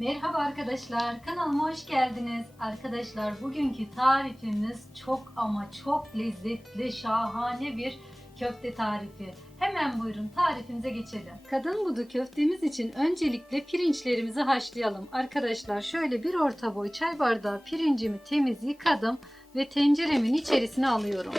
Merhaba arkadaşlar, kanalıma hoş geldiniz. Arkadaşlar bugünkü tarifimiz çok ama çok lezzetli, şahane bir köfte tarifi. Hemen buyurun tarifimize geçelim. Kadın budu köftemiz için öncelikle pirinçlerimizi haşlayalım. Arkadaşlar şöyle bir orta boy çay bardağı pirincimi temiz yıkadım ve tenceremin içerisine alıyorum.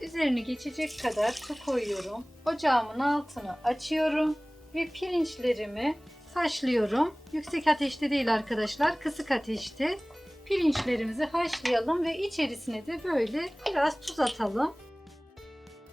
Üzerine geçecek kadar su koyuyorum. Ocağımın altını açıyorum ve pirinçlerimi haşlıyorum. Yüksek ateşte değil arkadaşlar, kısık ateşte. Pirinçlerimizi haşlayalım ve içerisine de böyle biraz tuz atalım.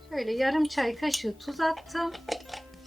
Şöyle yarım çay kaşığı tuz attım.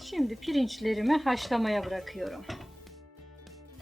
Şimdi pirinçlerimi haşlamaya bırakıyorum.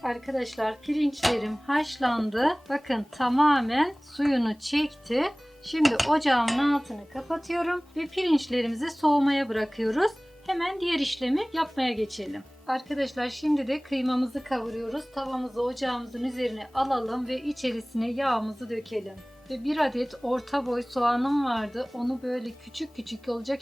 Arkadaşlar pirinçlerim haşlandı. Bakın tamamen suyunu çekti. Şimdi ocağımın altını kapatıyorum ve pirinçlerimizi soğumaya bırakıyoruz. Hemen diğer işlemi yapmaya geçelim. Arkadaşlar şimdi de kıymamızı kavuruyoruz. Tavamızı ocağımızın üzerine alalım ve içerisine yağımızı dökelim. Ve bir adet orta boy soğanım vardı. Onu böyle küçük küçük olacak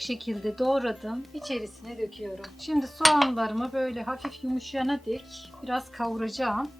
şekilde doğradım. İçerisine döküyorum. Şimdi soğanlarımı böyle hafif yumuşayana dek biraz kavuracağım.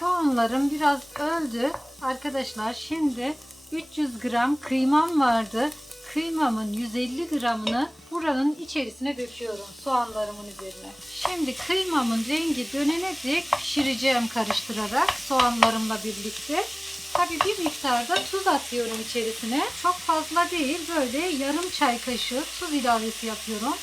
Soğanlarım biraz öldü. Arkadaşlar şimdi 300 gram kıymam vardı. Kıymamın 150 gramını buranın içerisine döküyorum soğanlarımın üzerine. Şimdi kıymamın rengi dönene dek pişireceğim karıştırarak soğanlarımla birlikte. Tabii bir miktarda tuz atıyorum içerisine. Çok fazla değil böyle yarım çay kaşığı tuz ilavesi yapıyorum.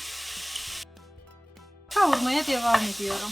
Kavurmaya devam ediyorum.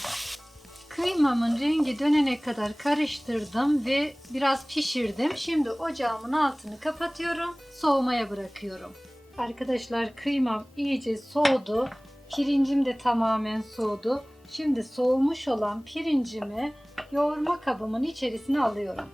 Kıymamın rengi dönene kadar karıştırdım ve biraz pişirdim. Şimdi ocağımın altını kapatıyorum. Soğumaya bırakıyorum. Arkadaşlar kıymam iyice soğudu. Pirincim de tamamen soğudu. Şimdi soğumuş olan pirincimi yoğurma kabımın içerisine alıyorum.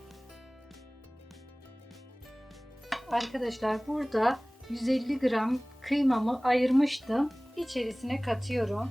Arkadaşlar burada 150 gram kıymamı ayırmıştım. İçerisine katıyorum.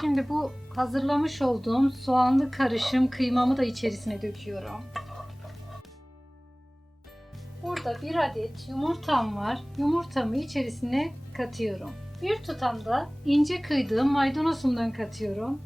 Şimdi bu hazırlamış olduğum soğanlı karışım kıymamı da içerisine döküyorum. Burada bir adet yumurtam var. Yumurtamı içerisine katıyorum. Bir tutam da ince kıydığım maydanozumdan katıyorum.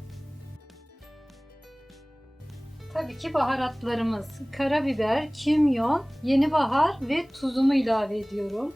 Tabii ki baharatlarımız karabiber, kimyon, yeni bahar ve tuzumu ilave ediyorum.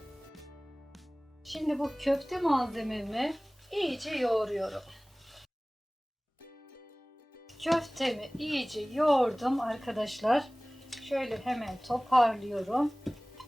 Şimdi bu köfte malzememi iyice yoğuruyorum. Köftemi iyice yoğurdum arkadaşlar. Şöyle hemen toparlıyorum.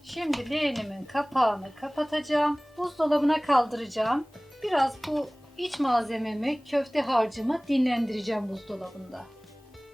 Şimdi leğenimin kapağını kapatacağım. Buzdolabına kaldıracağım. Biraz bu iç malzememi, köfte harcımı dinlendireceğim buzdolabında.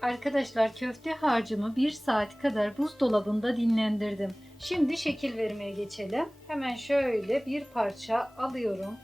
Arkadaşlar köfte harcımı 1 saat kadar buzdolabında dinlendirdim. Şimdi şekil vermeye geçelim. Hemen şöyle bir parça alıyorum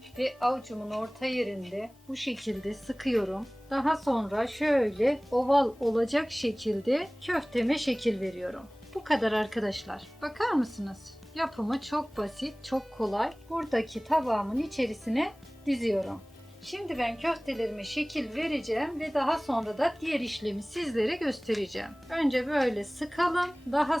ve avucumun orta yerinde bu şekilde sıkıyorum. Daha sonra şöyle oval olacak şekilde köfteme şekil veriyorum. Bu kadar arkadaşlar. Bakar mısınız? Yapımı çok basit, çok kolay. Buradaki tabağımın içerisine diziyorum. Şimdi ben köftelerime şekil vereceğim ve daha sonra da diğer işlemi sizlere göstereceğim. Önce böyle sıkalım. Daha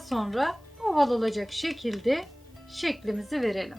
sonra oval olacak şekilde şeklimizi verelim.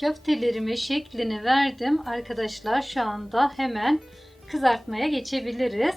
Köftelerime şeklini verdim. Arkadaşlar şu anda hemen kızartmaya geçebiliriz.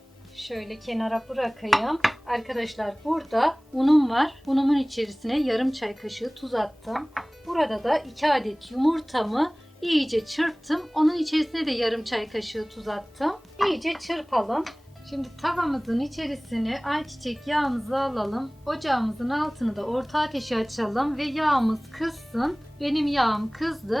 Şöyle kenara bırakayım. Arkadaşlar burada unum var. Unumun içerisine yarım çay kaşığı tuz attım. Burada da 2 adet yumurtamı iyice çırptım. Onun içerisine de yarım çay kaşığı tuz attım. İyice çırpalım. Şimdi tavamızın içerisine ayçiçek yağımızı alalım. Ocağımızın altını da orta ateşe açalım ve yağımız kızsın. Benim yağım kızdı.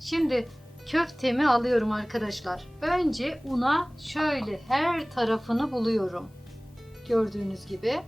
Şimdi köftemi alıyorum arkadaşlar. Önce una şöyle her tarafını buluyorum. Gördüğünüz gibi.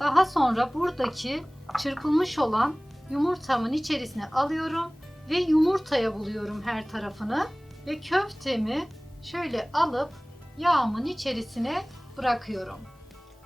Daha sonra buradaki çırpılmış olan yumurtamın içerisine alıyorum ve yumurtaya buluyorum her tarafını ve köftemi şöyle alıp yağımın içerisine bırakıyorum.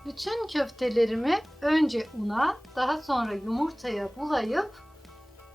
Bütün köftelerimi önce una, daha sonra yumurtaya bulayıp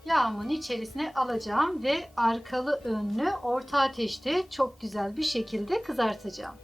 yağımın içerisine alacağım ve arkalı önlü orta ateşte çok güzel bir şekilde kızartacağım.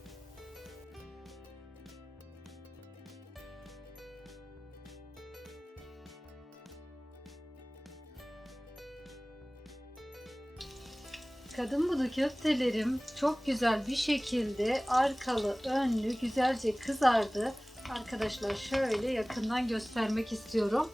Kadın budu köftelerim çok güzel bir şekilde arkalı önlü güzelce kızardı. Arkadaşlar şöyle yakından göstermek istiyorum.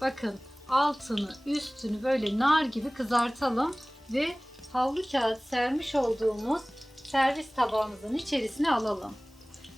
Bakın altını üstünü böyle nar gibi kızartalım ve havlu kağıt sermiş olduğumuz servis tabağımızın içerisine alalım.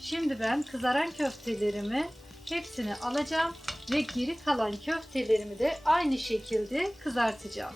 Şimdi ben kızaran köftelerimi hepsini alacağım ve geri kalan köftelerimi de aynı şekilde kızartacağım.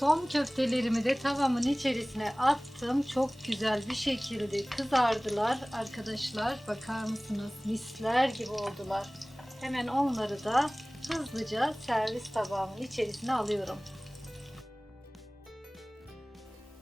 Son köftelerimi de tavamın içerisine attım. Çok güzel bir şekilde kızardılar arkadaşlar. Bakar mısınız? Misler gibi oldular. Hemen onları da hızlıca servis tabağımın içerisine alıyorum.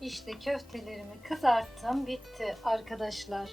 İşte köftelerimi kızarttım. Bitti arkadaşlar.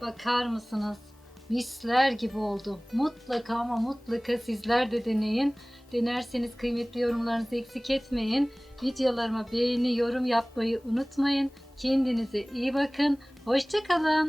Bakar mısınız? Misler gibi oldu. Mutlaka ama mutlaka sizler de deneyin. Denerseniz kıymetli yorumlarınızı eksik etmeyin. Videolarıma beğeni, yorum yapmayı unutmayın. Kendinize iyi bakın. Hoşçakalın.